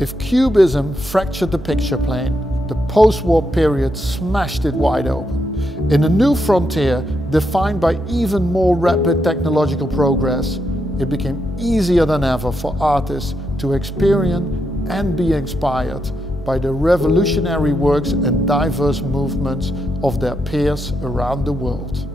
If Cubism fractured the picture plane, the post-war period smashed it wide open. In a new frontier, defined by even more rapid technological progress, it became easier than ever for artists to experience and be inspired by the revolutionary works and diverse movements of their peers around the world.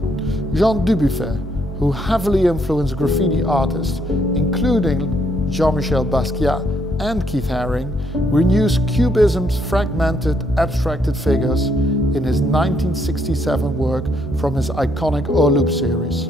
Jean Dubuffet, who heavily influenced graffiti artists, including Jean-Michel Basquiat and Keith Haring, renews Cubism's fragmented, abstracted figures in his 1967 work from his iconic Hourloupe series.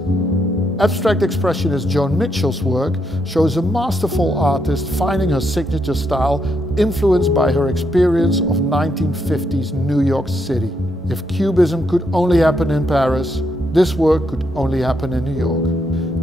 Abstract expressionist Joan Mitchell's work shows a masterful artist finding her signature style influenced by her experience of 1950s New York City. If Cubism could only happen in Paris, this work could only happen in New York.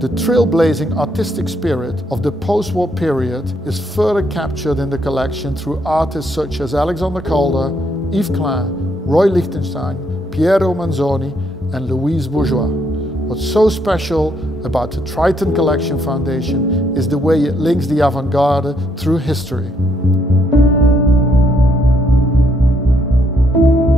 The trailblazing artistic spirit of the post-war period is further captured in the collection through artists such as Alexander Calder, Yves Klein, Roy Lichtenstein, Piero Manzoni and Louise Bourgeois. What's so special about the Triton Collection Foundation is the way it links the avant-garde through history.